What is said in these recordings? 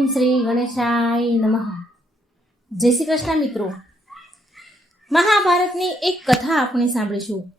ઓમ શ્રી ગણેશાય નમઃ. જય શ્રી કૃષ્ણ મિત્રો. મહાભારતની એક કથા આપણે સાંભળીશું.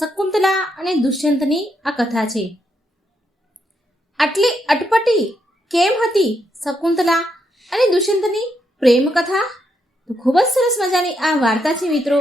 શકુંતલા અને દુષ્યંતની આ કથા છે. આટલી અટપટી કેમ હતી શકુંતલા અને દુષ્યંતની પ્રેમ કથા? તો ખૂબ જ સરસ મજાની આ વાર્તા છે મિત્રો.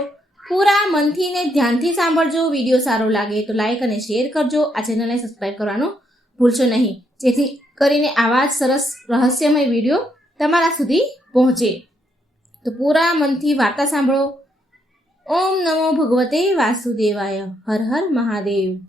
પૂરા મનથી ને ધ્યાનથી સાંભળજો, વીડિયો સારો લાગે તો લાઈક અને શેર કરજો. આ ચેનલને સબસ્ક્રાઈબ કરવાનું ભૂલશો નહીં. જેથી કરીને આવા જ સરસ રહસ્યમય વીડિયો તમારા સુધી પહોંચે. તો પૂરા મનથી વાર્તા સાંભળો. ઓમ નમો ભગવતે વાસુદેવાય. હર હર મહાદેવ.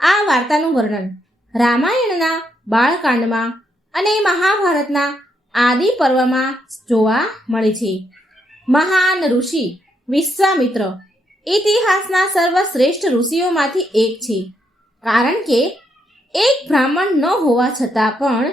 આ વાર્તાનું વર્ણન રામાયણના બાળકાંડમાં અને મહાભારતના આદિ પર્વમાં જોવા મળે છે. મહાન ઋષિ વિશ્વામિત્ર ઇતિહાસના સર્વશ્રેષ્ઠ ઋષિઓમાંથી એક છે. કારણ કે એક બ્રાહ્મણ ન હોવા છતાં પણ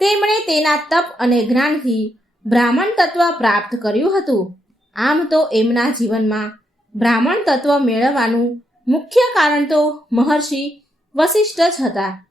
તેમણે તેના તપ અને જ્ઞાનથી બ્રાહ્મણ તત્વ પ્રાપ્ત કર્યું હતું. આમ તો એમના જીવનમાં બ્રાહ્મણ તત્વ મેળવવાનું મુખ્ય કારણ તો મહર્ષિ વશિષ્ઠ જ હતા.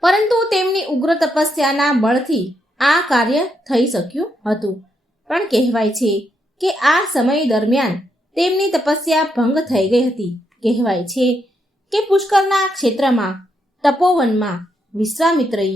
પરંતુ તેમની ઉગ્ર તપસ્યાના બળથી આ કાર્ય થઈ શક્યું હતું. પણ કહેવાય છે કે આ સમય દરમિયાન તેમની તપસ્યા ભંગ થઈ ગઈ હતી. કહેવાય છે કે પુષ્કરના ક્ષેત્રમાં તપોવનમાં વિશ્વામિત્રએ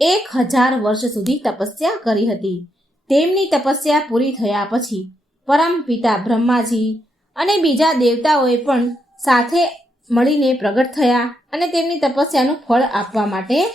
એક હજાર વર્ષ સુધી તપસ્યા કરી હતી. તેમની તપસ્યા પૂરી થયા પછી પરમ પિતા બ્રહ્માજી અને બીજા દેવતાઓએ પણ સાથે મળીને પ્રગટ થયા અને તેમની તપસ્યાનું ફળ આપવા માટે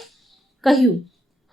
કહ્યું.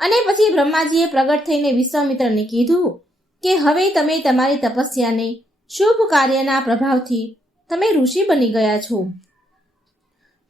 અને પછી બ્રહ્માજીએ પ્રગટ થઈને વિશ્વામિત્રને કીધું કે, હવે તમે તમારી તપસ્યાને શુભ કાર્યના પ્રભાવથી તમે ઋષિ બની ગયા છો.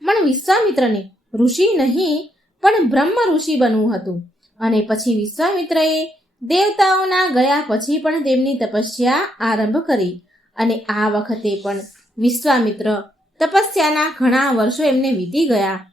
પણ વિશ્વામિત્રને ઋષિ નહીં, પણ બ્રહ્મ ઋષિ બનવું હતું. અને પછી વિશ્વામિત્રએ દેવતાઓના ગયા પછી પણ તેમની તપસ્યા આરંભ કરી. અને આ વખતે પણ વિશ્વામિત્ર તપસ્યાના ઘણા વર્ષો એમને વીતી ગયા.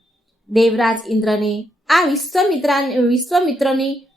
દેવરાજ ઇન્દ્રને આ વિશ્વામિત્રા, વિશ્વામિત્રની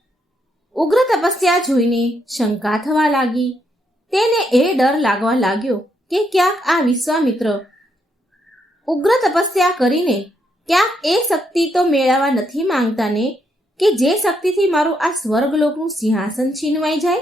ઉગ્ર તપસ્યા જોઈને શંકા થવા લાગી. તેને એ ડર લાગવા લાગ્યો કે ક્યાંક આ વિશ્વામિત્ર ઉગ્ર તપસ્યા કરીને ક્યાંક એ શક્તિ તો મેળવવા નથી માંગતા ને કે જે શક્તિથી મારું આ સ્વર્ગલોકનું સિંહાસન છીનવાઈ જાય?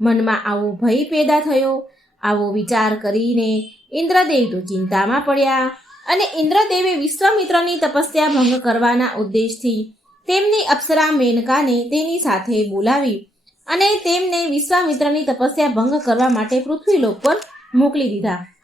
મનમાં આવો ભય પેદા થયો. આવો વિચાર કરીને ઇન્દ્રદેવ તો ચિંતામાં પડ્યા અને ઇન્દ્રદેવે વિશ્વામિત્રની તપસ્યા ભંગ કરવાના ઉદ્દેશથી તેમની અપ્સરા મેનકાને તેની સાથે બોલાવી અને તેમને વિશ્વામિત્રની તપસ્યા ભંગ કરવા માટે પૃથ્વીલોક પર મોકલી દીધા.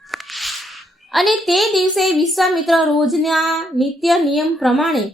અને તે દિવસે વિશ્વામિત્ર રોજના નિત્ય નિયમ પ્રમાણે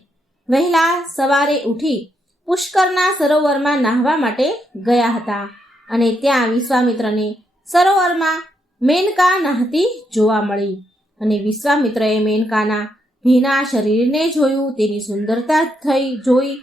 વહેલા સવારે ઉઠી પુષ્કરના સરોવરમાં નાહવા માટે ગયા હતા. અને ત્યાં વિશ્વામિત્રને સરોવરમાં મેનકા નાહતી જોવા મળી. અને વિશ્વામિત્રએ મેનકાના ભીના શરીરને જોયું, તેની સુંદરતા થઈ જોઈ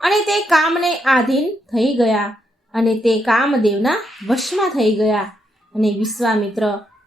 અને તે કામને આધીન થઈ ગયા અને તે કામદેવના વશમાં થઈ ગયા. અને વિશ્વામિત્ર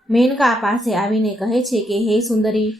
મેનકા પાસે આવીને કહે છે કે, હે સુંદરી,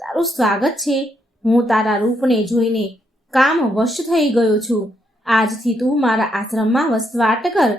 તારું સ્વાગત છે. હું તારા રૂપને જોઈને કામ વશ થઈ ગયો છું. આજથી તું મારા આશ્રમમાં વસવાટ કર.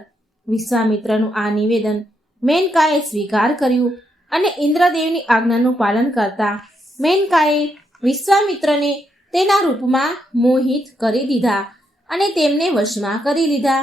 વિશ્વામિત્રનું આ નિવેદન મેનકાએ સ્વીકાર કર્યું અને ઇન્દ્રદેવની આજ્ઞાનું પાલન કરતા મેનકાએ વિશ્વામિત્રને તેના રૂપમાં મોહિત કરી દીધા અને તેમને વશમાં કરી લીધા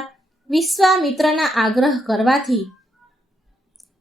વિશ્વામિત્રના આગ્રહ કરવાથી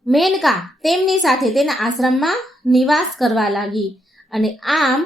મેનકા તેમની સાથે તેના આશ્રમમાં નિવાસ કરવા લાગી. અને આમ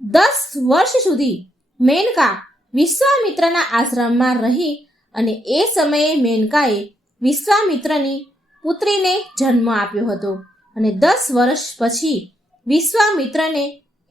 દસ વર્ષ સુધી મેનકા વિશ્વામિત્રના આશ્રમમાં રહી અને એ સમયે મેનકાએ વિશ્વામિત્રની પુત્રીને જન્મ આપ્યો હતો. અને દસ વર્ષ પછી વિશ્વામિત્રને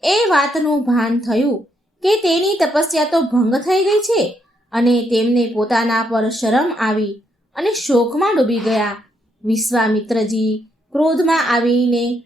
એ વાતનું ભાન થયું કે તેની તપસ્યા તો ભંગ થઈ ગઈ છે અને તેમને પોતાના પર શરમ આવી અને શોકમાં ડૂબી ગયા. વિશ્વામિત્રજી ક્રોધમાં આવીને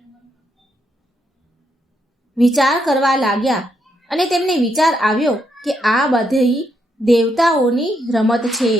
વિચાર કરવા લાગ્યા અને તેમને વિચાર આવ્યો કે આ બધી દેવતાઓની રમત છે,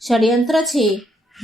ષડયંત્ર છે.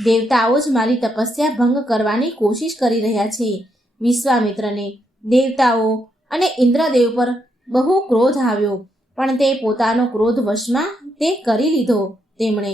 દેવતાઓ જ મારી તપસ્યા ભંગ કરવાની કોશિશ કરી રહ્યા છે. વિશ્વામિત્રને દેવતાઓ અને ઇન્દ્રદેવ પર બહુ ક્રોધ આવ્યો, પણ તે પોતાનો ક્રોધ વશમાં તે કરી લીધો તેમણે.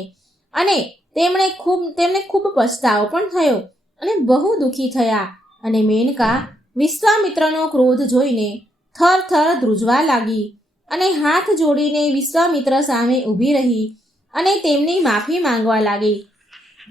અને તેમણે ખૂબ, તેમને ખૂબ પછતાવો પણ થયો અને બહુ દુઃખી થયા. અને મેનકા વિશ્વામિત્રનો ક્રોધ જોઈને થર થર ધ્રુજવા લાગી અને હાથ જોડીને વિશ્વામિત્ર સામે ઊભી રહી અને તેમની માફી માંગવા લાગી.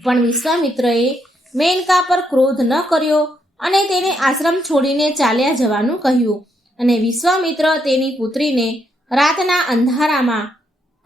પણ વિશ્વામિત્રએ મેનકા પર ક્રોધ ન કર્યો અને તેને આશ્રમ છોડીને ચાલ્યા જવાનું કહ્યું અને વિશ્વામિત્ર તેની પુત્રીને રાતના અંધારામાં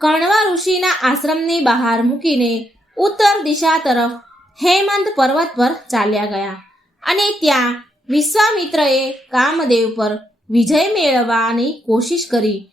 કણવા ઋષિના આશ્રમની બહાર મૂકીને ઉત્તર દિશા તરફ હેમંત પર્વત પર ચાલ્યા ગયા અને ત્યાં વિશ્વામિત્રએ કામદેવ પર વિજય મેળવવાની કોશિશ કરી.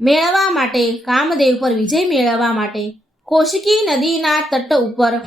મેળવવા માટે, કામદેવ પર વિજય મેળવવા માટે કોશિકી નદીના તટ ઉપર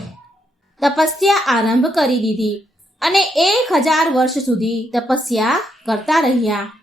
તપસ્યા આરંભ કરી દીધી અને એક હજાર વર્ષ સુધી તપસ્યા કરતા રહ્યા.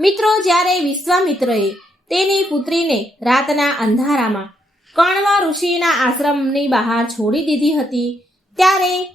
મિત્રો, જ્યારે વિશ્વામિત્રએ તેની પુત્રીને રાતના અંધારામાં કણવા ઋષિના આશ્રમની બહાર છોડી દીધી હતી. ત્યારે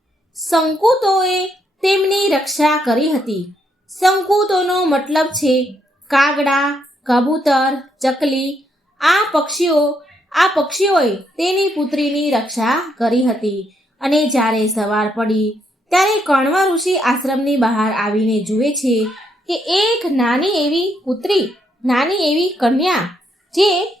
સંકુતોએ તેમની રક્ષા કરી હતી. સંકુતોનો મતલબ છે કાગડા, કબૂતર, ચકલી. આ પક્ષીઓ, આ પક્ષીઓએ તેની પુત્રીની રક્ષા કરી હતી. અને જ્યારે સવાર પડી, ત્યારે કણવા ઋષિ આશ્રમની બહાર આવીને જુએ છે કે એક નાની એવી પુત્રી, નાની એવી કન્યા, જે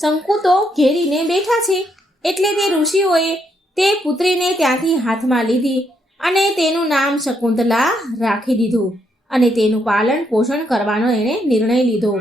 સંકુતો ઘેરીને બેઠા છે. એટલે તે ઋષિઓએ તે પુત્રીને ત્યાંથી હાથમાં લીધી અને તેનું નામ શકુંતલા રાખી દીધું અને તેનું પાલન પોષણ કરવાનો એણે નિર્ણય લીધો.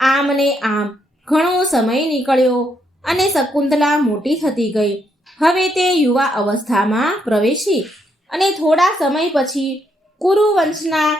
આમ ને આમ ઘણો સમય નીકળ્યો અને શકુંતલા મોટી થતી ગઈ. હવે તે યુવા અવસ્થામાં પ્રવેશી અને થોડા સમય પછી કુરુવંશના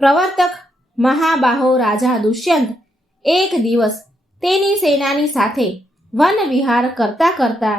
પ્રવર્તક મહાબાહો રાજા દુષ્યંત એક દિવસ તેની સેનાની સાથે વન વિહાર કરતા કરતા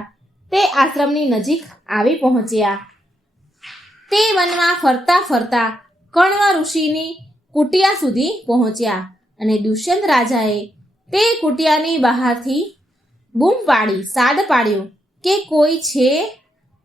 તે આશ્રમની નજીક આવી પહોંચ્યા. તે વનમાં ફરતા ફરતા કણવા ઋષિની કુટિયા સુધી પહોંચ્યા અને દુષ્યંત રાજાએ તે કુટિયાની બહારથી બૂમ પાડી, સાદ પાડ્યો કે કોઈ છે?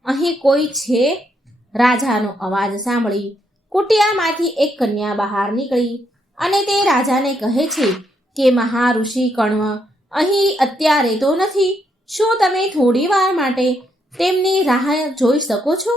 અહીં કોઈ છે? રાજાનો અવાજ સાંભળી કુટિયામાંથી એક કન્યા બહાર નીકળી અને તે રાજાને કહે છે કે મહાઋષિ કણવ, અહીં અત્યારે તો નથી. શું તમે થોડી વાર માટે તેમની રાહ જોઈ શકો છો?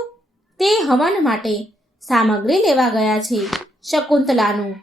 તે હવન માટે સામગ્રી લેવા ગયા છે, શકુંતલાનું.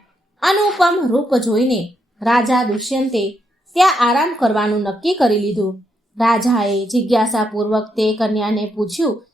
અનુપમ રૂપ જોઈને રાજા દુષ્યંતે ત્યાં આરામ કરવાનું નક્કી કરી લીધું. રાજાએ જિજ્ઞાસાપૂર્વક તે કન્યાને પૂછ્યું,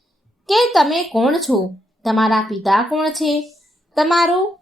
કે તમે કોણ છો? તમારા પિતા કોણ છે? તમારું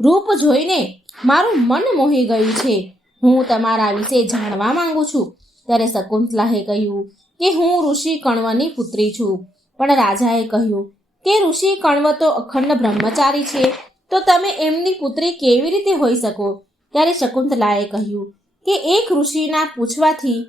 રૂપ જોઈને મારું મન મોહી ગયું છે. હું તમારા વિશે જાણવા માંગુ છું. ત્યારે શકુંતલાએ કહ્યું કે હું ઋષિ કણવની પુત્રી છું. પણ રાજાએ કહ્યું કે ઋષિ કણવ તો અખંડ બ્રહ્મચારી છે. તો તમે એમની પુત્રી કેવી રીતે હોઈ શકો? ત્યારે શકુંતલાએ કહ્યું કે એક ઋષિના પૂછવાથી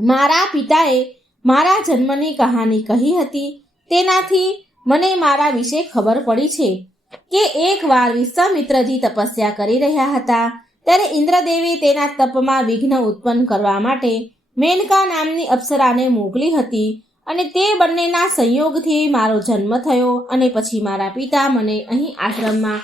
મારા પિતાએ મારા જન્મની કહાની કહી હતી. તેનાથી મને મારા વિશે ખબર પડી છે. કે એકવાર વિશ્વામિત્રજી તપસ્યા કરી રહ્યા હતા, ત્યારે ઇન્દ્રદેવી તેના તપમાં વિઘ્ન ઉત્પન્ન કરવા માટે મેનકા નામની અપ્સરાને મોકલી હતી અને તે બંનેના સંયોગથી મારો જન્મ થયો અને પછી મારા પિતા મને અહીં આશ્રમમાં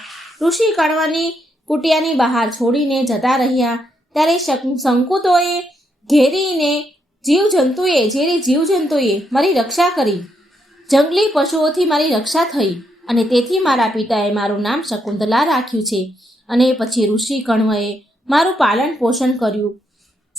ઋષિ કણવાની કુટિયાની બહાર છોડીને જતા રહ્યા. ત્યારે શક- સંકુતોએ ઘેરીને જીવજંતુએ, ઝેરી જીવજંતુએ મારી રક્ષા કરી. જંગલી પશુઓથી મારી રક્ષા થઈ. અને તેથી મારા પિતાએ મારું નામ શકુંતલા રાખ્યું છે. અને પછી ઋષિ કણ્વએ મારું પાલન પોષણ કર્યું.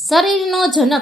શરીરનો જનક,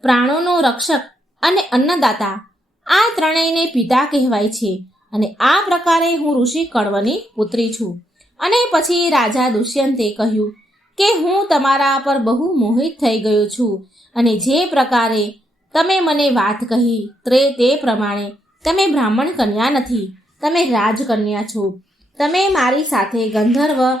પ્રાણોનો રક્ષક અને અન્નદાતા આ ત્રણેયને પિતા કહેવાય છે. અને આ પ્રકારે હું ઋષિ કણવની પુત્રી છું. અને પછી રાજા દુષ્યંતે કહ્યું કે હું તમારા પર બહુ મોહિત થઈ ગયો છું. અને જે પ્રકારે તમે મને વાત કહી, તે તે પ્રમાણે તમે બ્રાહ્મણ કન્યા નથી. તમે રાજકન્યા છો. તમે મારી સાથે ગંધર્વ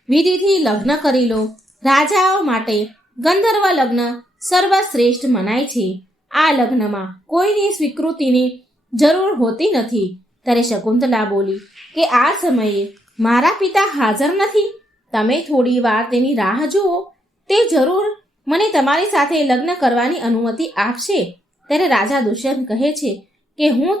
વિધિથી લગ્ન કરી લો. રાજાઓ માટે ગંધર્વ લગ્ન સર્વશ્રેષ્ઠ મનાય છે. આ લગ્નમાં કોઈની સ્વીકૃતિની જરૂર હોતી નથી. ત્યારે શકુંતલા બોલી કે આ સમયે મારા પિતા હાજર નથી. તમે થોડી વાર તેની રાહ જુઓ. તે જરૂર મને તમારી સાથે લગ્ન કરવાની અનુમતિ આપશે. ત્યારે રાજા દુષ્યંત કહે છે કે હું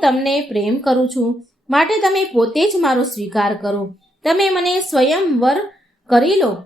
તમને પ્રેમ કરું છું. માટે તમે પોતે જ મારો સ્વીકાર કરો. તમે મને સ્વયંવર કરી લો.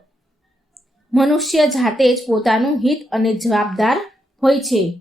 મનુષ્ય જાતે જ પોતાનું હિત અને જવાબદાર હોય છે.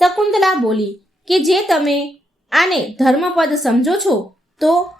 શકુંતલા બોલી, કે જે તમે આને ધર્મપદ સમજો છો, તો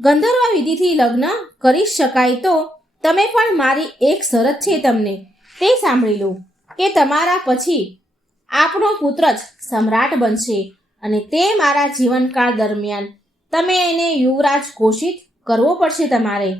ગંધર્વ વિધિથી લગ્ન કરી શકાય તો તમે પણ મારી એક શરત છે તમને. તે સાંભળી લો, કે તમારા પછી આપણો પુત્ર જ સમ્રાટ બનશે અને તે મારા જીવનકાળ દરમિયાન તમે એને યુવરાજ ઘોષિત કરવો પડશે તમારે.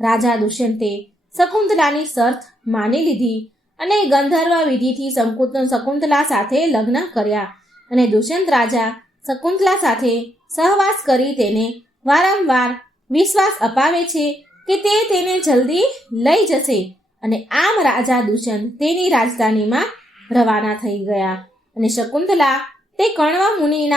રાજા દુષ્યંતે શકુંતલાની શરત માની લીધી અને ગંધર્વ વિધિથી શકુંત- શકુંતલા સાથે લગ્ન કર્યા અને દુષ્યંત રાજા શકુંતલા સાથે સહવાસ કરી તેને વારંવાર વિશ્વાસ અપાવે છે કે તે તેને જલ્દી લઈ જશે અને આમ રાજા દુષ્યંત તેની રાજધાનીમાં રવાના થઈ ગયા અને શકુંતલા તે કણવા મુનિના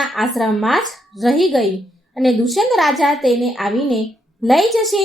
આશ્રમમાં જ રહી ગઈ. અને દુષ્યંત રાજા તેને આવીને લઈ જશે.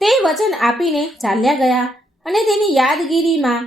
તે વચન આપીને ચાલ્યા ગયા અને તેની યાદગીરીમાં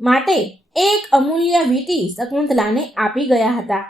માટે એક અમૂલ્ય વીટી શકુંતલાને આપી ગયા હતા.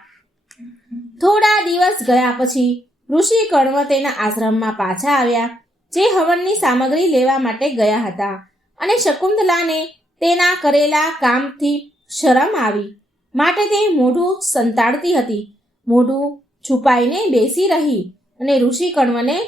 થોડા દિવસ ગયા પછી ઋષિ કણવ તેના આશ્રમમાં પાછા આવ્યા, જે હવનની સામગ્રી લેવા માટે ગયા હતા અને શકુંતલાને તેના કરેલા કામથી શરમ આવી. માટે તે મોઢું સંતાડતી હતી. મોઢું છુપાઈને બેસી રહી. અને ઋષિ કણ્વને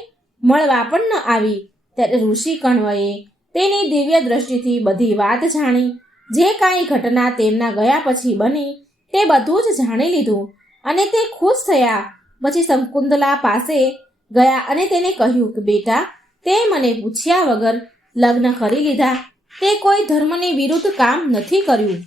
મળવા પણ ન આવી. ત્યારે ઋષિ કણ્વએ તેની દિવ્ય દ્રષ્ટિથી બધી વાત જાણી. જે કાંઈ ઘટના તેમના ગયા પછી બની, તે બધું જ જાણી લીધું અને તે ખુશ થયા. પછી શકુંતલા પાસે ગયા અને તેને કહ્યું કે, બેટા, તે મને પૂછ્યા વગર લગ્ન કરી લીધા. તે કોઈ ધર્મની વિરુદ્ધ કામ નથી કર્યું.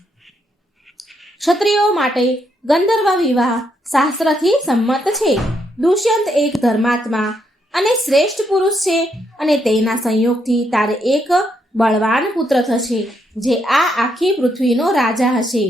ક્ષત્રિયો માટે ગંધર્વ વિવાહ શાસ્ત્રથી સંમત છે. દુષ્યંત એક ધર્માત્મા અને શ્રેષ્ઠ પુરુષ છે અને તેના સંયોગથી તારે એક બળવાન પુત્ર થશે, જે આ આખી પૃથ્વીનો રાજા હશે.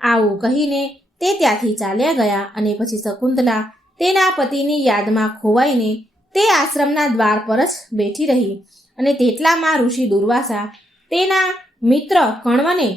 આવું કહીને તે ત્યાંથી ચાલ્યા ગયા અને પછી શકુંતલા તેના પતિની યાદમાં ખોવાઈને તે આશ્રમના દ્વાર પર જ બેઠી રહી અને તેટલામાં ઋષિ દુર્વાસા તેના મિત્ર કણવને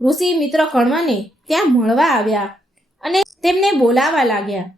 ઋષિ મિત્ર કણવને ત્યાં મળવા આવ્યા અને તેમને બોલાવા લાગ્યા.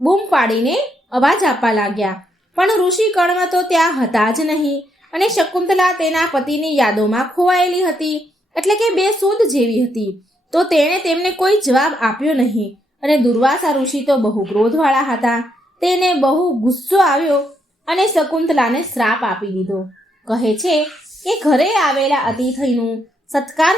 બૂમ પાડીને અવાજ આપવા લાગ્યા. પણ ઋષિ કર્ણ તો ત્યાં હતા જ નહીં અને શકુંતલા તેના પતિની યાદોમાં ખોવાયેલી હતી. એટલે કે બે સૂદ જેવી હતી. તો તેણે તેમને કોઈ જવાબ આપ્યો નહીં. અને દુર્વાસા ઋષિ તો બહુ ક્રોધવાળા હતા. તેને બહુ ગુસ્સો આવ્યો અને શકુંતલાને શ્રાપ આપી દીધો. કહે છે કે ઘરે આવેલા અતિથિનું સત્કાર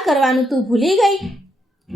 કરવાનું તું ભૂલી ગઈ?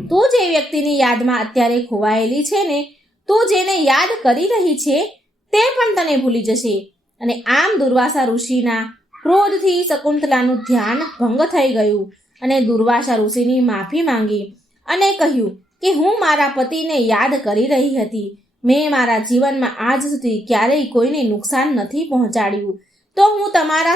તું જે વ્યક્તિની યાદમાં અત્યારે ખોવાયેલી છે ને? તું જેને યાદ કરી રહી છે, તે પણ તને ભૂલી જશે. અને આમ દુર્વાસા ઋષિના ક્રોધથી શકુંતલાનું ધ્યાન ભંગ થઈ ગયું. અને દુર્વાસા ઋષિની માફી માંગી અને કહ્યું કે હું મારા પતિને યાદ કરી રહી હતી. મેં મારા જીવનમાં આજ સુધી ક્યારેય કોઈને નુકસાન નથી પહોંચાડ્યું. તો હું તમારા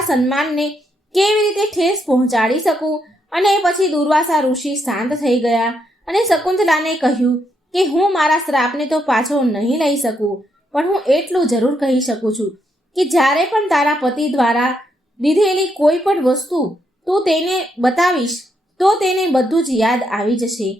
સન્માનને કેવી રીતે ઠેસ પહોંચાડી શકું? અને પછી દુર્વાસા ઋષિ શાંત થઈ ગયા અને શકુંતલાને કહ્યું કે હું મારા શ્રાપને તો પાછો નહીં લઈ શકું, પણ હું એટલું જરૂર કહી શકું છું કે જ્યારે પણ તારા પતિ દ્વારા લીધેલી કોઈ પણ વસ્તુ તું તેને બતાવીશ, તો તેને બધું જ યાદ આવી જશે.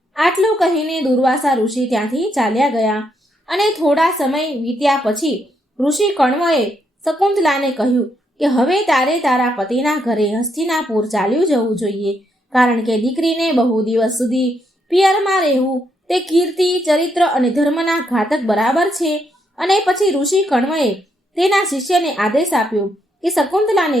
આટલું કહીને દુર્વાસા ઋષિ ત્યાંથી ચાલ્યા ગયા અને થોડા સમય વીત્યા પછી ઋષિ કણવએ શકુંતલાને કહ્યું કે હવે તારે તારા પતિના ઘરે હસ્તિનાપુર ચાલ્યું જવું જોઈએ, કારણ કે દીકરીને બહુ દિવસ સુધી પિયરમાં રહેવું તે કીર્તિ, ચરિત્ર અને ધર્મના ઘાતક બરાબર છે. અને પછી ઋષિ કણવએ તેના શિષ્યને આદેશ આપ્યો કે શકુંતલાને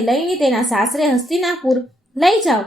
લઈને તેના સાસરે હસ્તિનાપુર લઈ જાઓ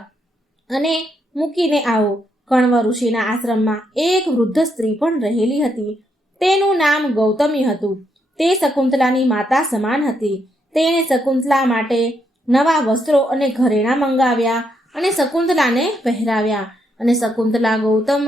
અને મૂકીને આવો. કણવ ઋષિના આશ્રમમાં એક વૃદ્ધ સ્ત્રી પણ રહેલી હતી. તેનું નામ ગૌતમી હતું. તે શકુંતલાની માતા સમાન હતી. તેણે શકુંતલા માટે નવા વસ્ત્રો અને ઘરેણાં મંગાવ્યા અને શકુંતલાને પહેરાવ્યા અને શકુંતલા ગૌતમ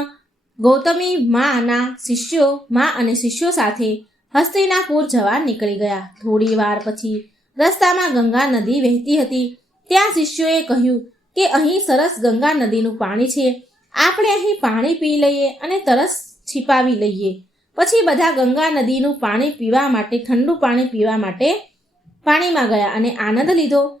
ગૌતમી માના શિષ્યો, મા અને શિષ્યો સાથે હસ્તિનાપુર જવા નીકળી ગયા. થોડી વાર પછી રસ્તામાં ગંગા નદી વહેતી હતી. ત્યાં શિષ્યોએ કહ્યું કે અહીં સરસ ગંગા નદીનું પાણી છે. આપણે અહીં પાણી પી લઈએ અને તરસ છીપાવી લઈએ. પછી બધા ગંગા નદીનું પાણી પીવા માટે, ઠંડુ પાણી પીવા માટે પાણીમાં ગયા અને આનંદ લીધો.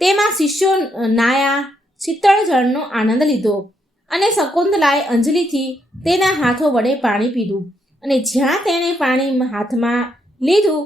તેમાં શિષ્યો નાયા શીતળ જળનો આનંદ લીધો. અને શકુંતલાએ અંજલિથી તેના હાથો વડે પાણી પીધું અને જ્યાં તેણે પાણી હાથમાં લીધું,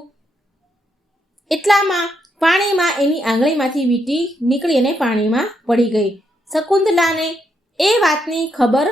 એટલામાં પાણીમાં એની આંગળીમાંથી વીંટી નીકળી અને પાણીમાં પડી ગઈ. શકુંતલાને એ વાતની ખબર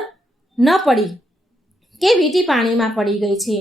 ન પડી કે વીંટી પાણીમાં પડી ગઈ છે.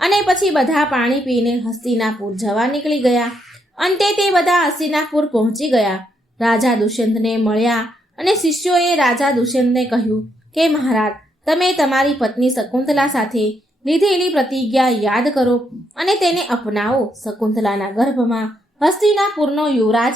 અને પછી બધા પાણી પીને હસ્તિનાપુર જવા નીકળી ગયા. અંતે તે બધા હસ્તિનાપુર પહોંચી ગયા. રાજા દુષ્યંતને મળ્યા અને શિષ્યોએ રાજા દુષ્યંતને કહ્યું, કે મહારાજ, તમે તમારી પત્ની શકુંતલા સાથે લીધેલી પ્રતિજ્ઞા યાદ કરો અને તેને અપનાવો. શકુંતલાના ગર્ભમાં હસ્તિનાપુરનો યુવરાજ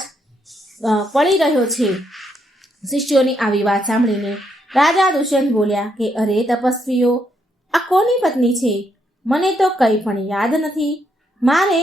પડી રહ્યો છે. શિષ્યોની આવી વાત સાંભળીને રાજા દુષ્યંત બોલ્યા કે, અરે તપસ્વીઓ, આ કોની પત્ની છે? મને તો કંઈ પણ યાદ નથી. મારે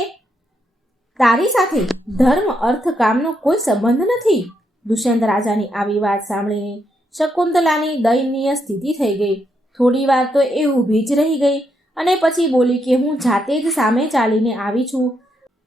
તારી સાથે ધર્મ અર્થ કામનો કોઈ સંબંધ નથી. દુષ્યંત રાજાની આવી વાત સાંભળીને શકુંતલાની દયનીય સ્થિતિ થઈ ગઈ. થોડી વાર તો એ ઊભી જ રહી ગઈ અને પછી બોલી કે, હું જાતે જ સામે ચાલીને આવી છું.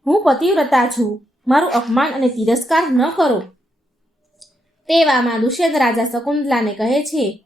હું પતિવ્રતા છું. મારું અપમાન અને તિરસ્કાર ન કરો. તેવામાં દુષ્યંત રાજા શકુંતલાને કહે છે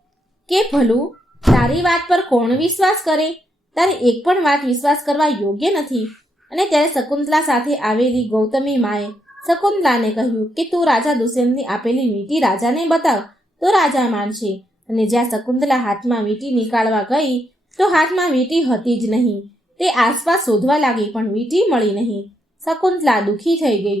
કે, ભલું, તારી વાત પર કોણ વિશ્વાસ કરે? તારી એક પણ વાત વિશ્વાસ કરવા યોગ્ય નથી. અને ત્યારે શકુંતલા સાથે આવેલી ગૌતમી માએ શકુંતલાને કહ્યું કે તું રાજા દુષ્યંતની આપેલી વીંટી રાજાને બતાવ. તો રાજા માનશે. અને જ્યાં શકુંતલા હાથમાં વીંટી નીકાળવા ગઈ, તો હાથમાં વીંટી હતી જ નહીં. તે આસપાસ શોધવા લાગી, પણ વીંટી મળી નહીં. શકુંતલા દુઃખી થઈ ગઈ,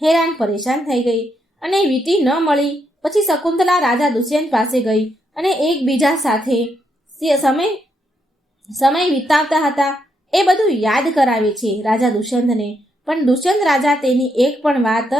હેરાન પરેશાન થઈ ગઈ, અને વીંટી ન મળી. પછી શકુંતલા રાજા દુષ્યંત પાસે ગઈ અને એકબીજા સાથે સમય સમય વિતાવતા હતા. એ બધું યાદ કરાવે છે રાજા દુષ્યંતને. પણ દુષ્યંત રાજા તેની એક પણ વાત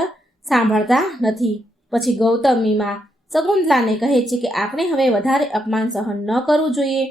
સાંભળતા નથી. પછી ગૌતમીમાં શકુંતલાને કહે છે કે આપણે હવે વધારે અપમાન સહન ન કરવું જોઈએ.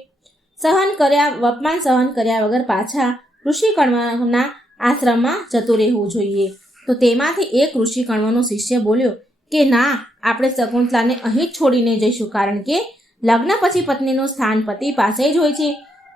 સહન કર્યા, અપમાન સહન કર્યા વગર પાછા ઋષિકણવાના આશ્રમમાં જતું રહેવું જોઈએ. તો તેમાંથી એક ઋષિકણવાનો શિષ્ય બોલ્યો કે ના, આપણે શકુંતલાને અહીં જ છોડીને જઈશું કારણ કે લગ્ન પછી પત્નીનું સ્થાન પતિ પાસે જ હોય છે.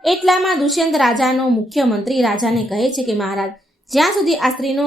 એટલામાં દુષ્યંત રાજાનો મુખ્યમંત્રી રાજાને કહે છે કે મહારાજ જ્યાં સુધી આ સ્ત્રીનો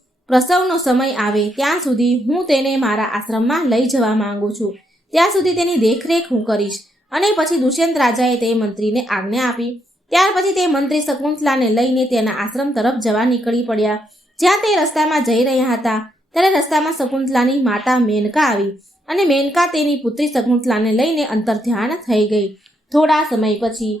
પ્રસવનો સમય આવે, ત્યાં સુધી હું તેને મારા આશ્રમમાં લઈ જવા માંગુ છું. ત્યાં સુધી તેની દેખરેખ હું કરીશ. અને પછી દુષ્યંત રાજાએ તે મંત્રીને આજ્ઞા આપી. ત્યાર પછી તે મંત્રી શકુંતલાને લઈને તેના આશ્રમ તરફ જવા નીકળી પડ્યા. જ્યાં તે રસ્તામાં જઈ રહ્યા હતા, ત્યારે રસ્તામાં શકુંતલાની માતા મેનકા આવી અને મેનકા તેની પુત્રી શકુંતલાને લઈને અંતર ધ્યાન થઈ ગઈ. થોડા સમય પછી,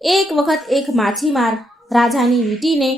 એક વખત એક માછીમાર રાજાની વીંટીને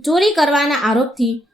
ચોરી કરવાના આરોપથી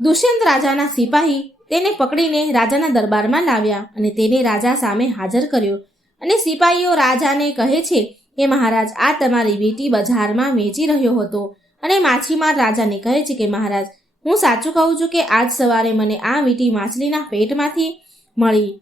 દુષ્યંત રાજાના સિપાહી તેને પકડીને રાજાના દરબારમાં લાવ્યા અને તેને રાજા સામે હાજર કર્યો. અને સિપાહીઓ રાજાને કહે છે કે, મહારાજ, આ તમારી વીંટી બજારમાં વેચી રહ્યો હતો. અને માછીમાર રાજાને કહે છે કે, મહારાજ, હું સાચું કહું છું કે આજ સવારે મને આ વીંટી માછલીના પેટમાંથી મળી.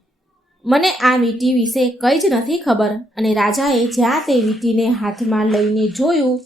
મને આ વીંટી વિશે કંઈ જ નથી ખબર. અને રાજાએ જ્યાં તે વીંટીને હાથમાં લઈને જોયું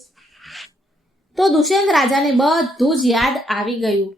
તો દુષ્યંત રાજાને બધું જ યાદ આવી ગયું.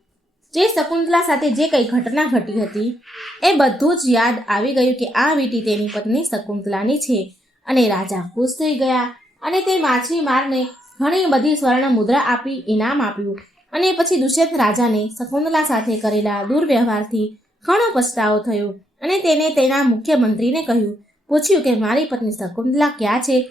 જે શકુંતલા સાથે જે કંઈ ઘટના ઘટી હતી, એ બધું જ યાદ આવી ગયું કે આ વીટી તેની પત્ની શકુંતલાની છે. અને રાજા ખુશ થઈ ગયા અને તે માછીમારને ઘણી બધી સ્વર્ણ મુદ્રા આપી, ઇનામ આપ્યું. અને પછી દુષ્યંત રાજાને શકુંતલા સાથે કરેલા દુર્વ્યવહારથી ઘણો પછતાવો થયો. અને તેને તેના મુખ્યમંત્રીને કહ્યું, પૂછ્યું કે મારી પત્ની શકુંતલા ક્યાં છે?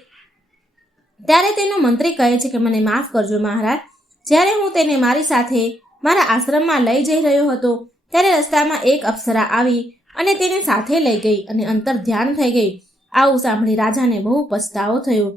ત્યારે તેનો મંત્રી કહે છે કે મને માફ કરજો મહારાજ. જ્યારે હું તેને મારી સાથે મારા આશ્રમમાં લઈ જઈ રહ્યો હતો, ત્યારે રસ્તામાં એક અપ્સરા આવી અને તેને સાથે લઈ ગઈ અને અંતર ધ્યાન થઈ ગઈ. આવું સાંભળી રાજાને બહુ પછતાવો થયો.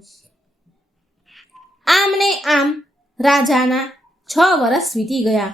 આમ ને આમ રાજાના છ વર્ષ વીતી ગયા.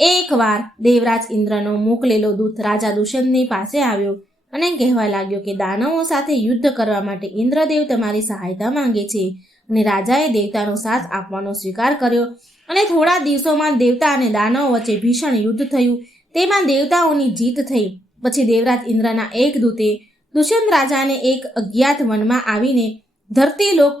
એકવાર દેવરાજ ઇન્દ્રનો મોકલેલો દૂત રાજા દુષ્યંતની પાસે આવ્યો અને કહેવા લાગ્યો કે દાનવો સાથે યુદ્ધ કરવા માટે ઇન્દ્રદેવ તમારી સહાયતા માંગે છે. અને રાજાએ દેવતાનો સાથ આપવાનો સ્વીકાર કર્યો અને થોડા દિવસોમાં દેવતા અને દાનવ વચ્ચે ભીષણ યુદ્ધ થયું. તેમાં દેવતાઓની જીત થઈ. પછી દેવરાજ ઇન્દ્રના એક દૂતે દુષ્યંત રાજાને એક અજ્ઞાત વનમાં આવીને ધરતી લોક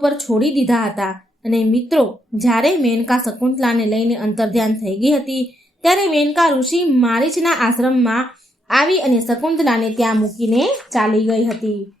પર છોડી દીધા હતા. અને મિત્રો, જ્યારે મેનકા શકુંતલાને લઈને અંતર્ધ્યાન થઈ ગઈ હતી, ત્યારે મેનકા ઋષિ મારીચના આશ્રમમાં આવી અને શકુંતલાને ત્યાં મૂકીને ચાલી ગઈ હતી.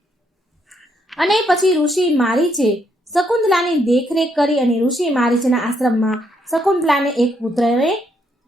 અને પછી ઋષિ મારીચે શકુંતલાની દેખરેખ કરી અને ઋષિ મારીચના આશ્રમમાં શકુંતલાને એક પુત્રએ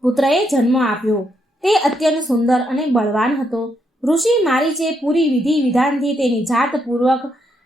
પુત્રએ જન્મ આપ્યો. તે અત્યંત સુંદર અને બળવાન હતો. ઋષિ મારીચે પૂરી વિધિ વિધાનથી તેની જાતપૂર્વક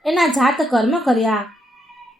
એના જાત કર્મ કર્યા.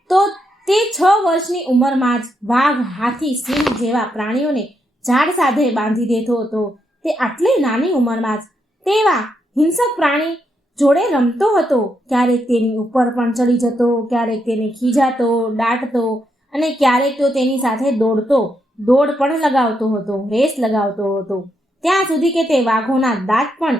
તો તે છ વર્ષની ઉંમરમાં જ વાઘ, હાથી, સિંહ જેવા પ્રાણીઓને ઝાડ સાથે બાંધી દેતો હતો. તે આટલી નાની ઉંમરમાં જ તેવા હિંસક પ્રાણી જોડે રમતો હતો, ક્યારેક તેની ઉપર પણ ચડી જતો, ક્યારેક તેને ખીજાતો, દાટતો અને ક્યારેક તો તેની સાથે દોડતો. દોડ પણ લગાવતો હતો, રેસ લગાવતો હતો. ત્યાં સુધી કે તે વાઘોના દાંત પણ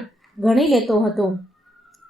ગણી લેતો હતો.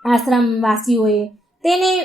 આશ્રમવાસીઓએ તેને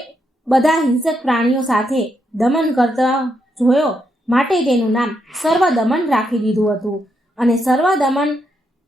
બધા હિંસક પ્રાણીઓ સાથે દમન કરતા જોયો. માટે તેનું નામ સર્વદમન રાખી દીધું હતું અને સર્વદમન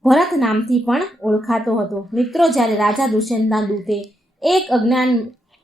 ભરત નામથી પણ ઓળખાતો હતો. મિત્રો, જ્યારે રાજા દુષ્યંતના દૂતે એક અજ્ઞાન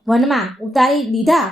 વનમાં ઉતારી દીધા,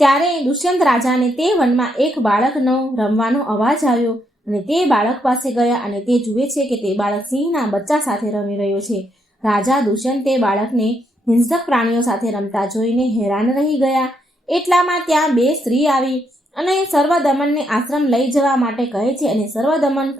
ત્યારે દુષ્યંત રાજાને તે વનમાં એક બાળકનો રમવાનો અવાજ આવ્યો અને તે બાળક પાસે ગયા અને તે જુએ છે કે તે બાળક સિંહના બચ્ચા સાથે રમી રહ્યો છે. રાજા દુષ્યંત તે બાળકને હિંસક પ્રાણીઓ સાથે રમતા જોઈને હેરાન રહી ગયા. એટલામાં ત્યાં બે સ્ત્રી આવી અને સર્વદમનને આશ્રમ લઈ જવા માટે કહે છે અને સર્વદમન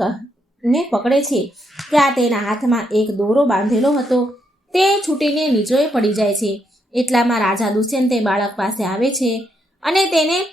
ને પકડે છે. ત્યાં તેના હાથમાં એક દોરો બાંધેલો હતો. તે છૂટીને નીચોએ પડી જાય છે. એટલામાં રાજા દુષ્યંત તે બાળક પાસે આવે છે અને તેને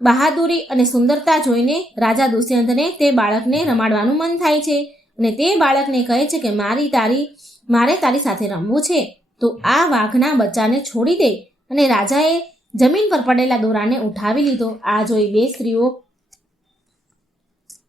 બહાદુરી અને સુંદરતા જોઈને રાજા દુષ્યંતને તે બાળકને રમાડવાનું મન થાય છે. અને તે બાળકને કહે છે કે, મારી તારી, મારે તારી સાથે રમવું છે. તો આ વાઘના બચ્ચાને છોડી દે. અને રાજાએ જમીન પર પડેલા દોરાને ઉઠાવી લીધો. આ જોઈ બે સ્ત્રીઓ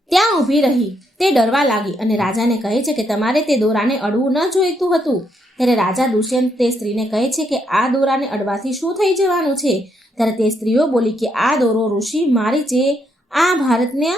ત્યાં ઊભી રહી. તે ડરવા લાગી અને રાજાને કહે છે કે તમારે તે દોરાને અડવું ન જોઈતું હતું. ત્યારે રાજા દુષ્યંત તે સ્ત્રીને કહે છે કે આ દોરાને અડવાથી શું થઈ જવાનું છે? ત્યારે તે સ્ત્રીઓ બોલી કે આ દોરો ઋષિ મારી જે આ ભારતને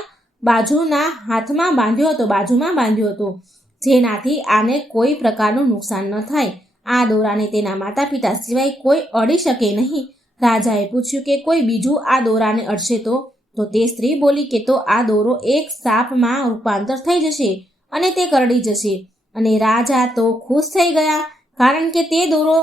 બાજુના હાથમાં બાંધ્યો હતો, બાજુમાં બાંધ્યો હતો, જેનાથી આને કોઈ પ્રકારનું નુકસાન ન થાય. આ દોરાને તેના માતા પિતા સિવાય કોઈ અડી શકે નહીં. રાજાએ પૂછ્યું કે કોઈ બીજું આ દોરાને અડશે તો? તો તે સ્ત્રી બોલી કે તો આ દોરો એક સાપમાં રૂપાંતર થઈ જશે અને તે કરડી જશે. અને રાજા તો ખુશ થઈ ગયા કારણ કે તે દોરો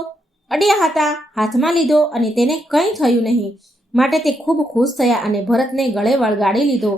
અડ્યા હતા, હાથમાં લીધો અને તેને કંઈ થયું નહીં. માટે તે ખૂબ ખુશ થયા અને ભરતને ગળે વળગાડી લીધો.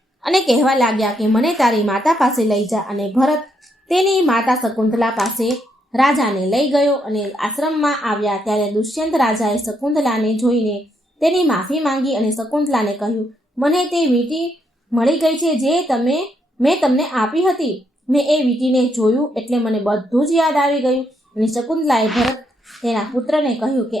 અને કહેવા લાગ્યા કે મને તારી માતા પાસે લઈ જા અને ભરત તેની માતા શકુંતલા પાસે રાજાને લઈ ગયો અને આશ્રમમાં આવ્યા ત્યારે દુષ્યંત રાજાએ શકુંતલાને જોઈને તેની માફી માંગી અને શકુંતલાને કહ્યું, મને તે વીંટી મળી ગઈ છે જે તમે, મેં તમને આપી હતી. મેં એ વીંટીને જોયું એટલે મને બધું જ યાદ આવી ગયું. અને શકુંતલાએ ભરત તેના પુત્રને કહ્યું કે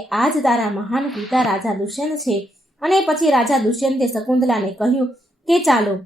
આ જ તારા મહાન પિતા રાજા દુષ્યંત છે. અને પછી રાજા દુષ્યંતે શકુંતલાને કહ્યું કે, ચાલો,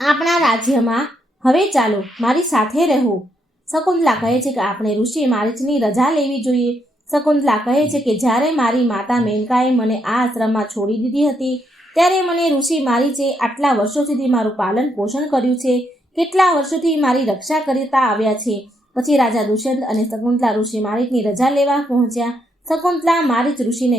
આપણા રાજ્યમાં હવે ચાલો, મારી સાથે રહો. શકુંતલા કહે છે કે, આપણે ઋષિ મારીચની રજા લેવી જોઈએ. શકુંતલા કહે છે કે જ્યારે મારી માતા મેનકાએ મને આ આશ્રમમાં છોડી દીધી હતી, ત્યારે મને ઋષિ મારી છે આટલા વર્ષો સુધી મારું પાલન પોષણ કર્યું છે. કેટલા વર્ષોથી મારી રક્ષા કરતા આવ્યા છે. પછી રાજા દુષ્યંત અને શકુંતલા ઋષિ મારિકની રજા લેવા પહોંચ્યા. શકુંતલા મારીચ ઋષિને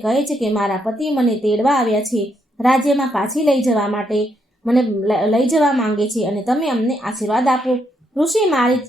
કહે છે કે મારા પતિ મને તેડવા આવ્યા છે, રાજ્યમાં પાછી લઈ જવા માટે. મને લઈ જવા માંગે છે અને તમે અમને આશીર્વાદ આપો. ઋષિ મારીચ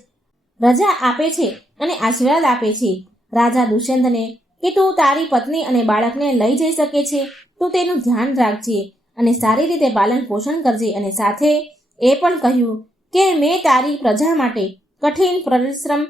રજા આપે છે અને આશીર્વાદ આપે છે. રાજા દુષ્યંતને કે તું તારી પત્ની અને બાળકને લઈ જઈ શકે છે, તું તેનું ધ્યાન રાખજે અને સારી રીતે પાલન પોષણ કરજે. અને સાથે એ પણ કહ્યું કે, મેં તારી પ્રજા માટે કઠિન પરિશ્રમ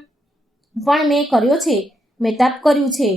પણ મેં કર્યો છે, મેં તપ કર્યું છે.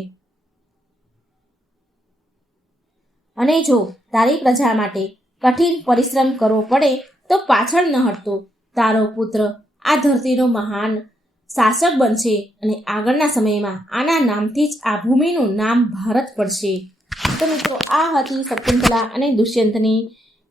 અને જો તારી પ્રજા માટે કઠિન પરિશ્રમ કરવો પડે, તો પાછળ ન હટતો. તારો પુત્ર આ ધરતીનો મહાન શાસક બનશે અને આગળના સમયમાં આના નામથી જ આ ભૂમિનું નામ ભારત પડશે. તો મિત્રો, આ હતી શકુંતલા અને દુષ્યંતની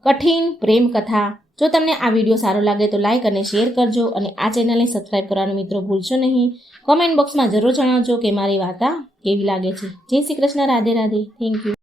કઠિન પ્રેમ કથા. જો તમને આ વીડિયો સારો લાગે તો લાઇક અને શેર કરજો અને આ ચેનલને સબસ્ક્રાઈબ કરવાનું મિત્રો ભૂલશો નહીં. કોમેન્ટ બોક્સમાં જરૂર જણાવજો કે મારી વાર્તા કેવી લાગે છે. જય શ્રી કૃષ્ણ, રાધે રાધે. Thank you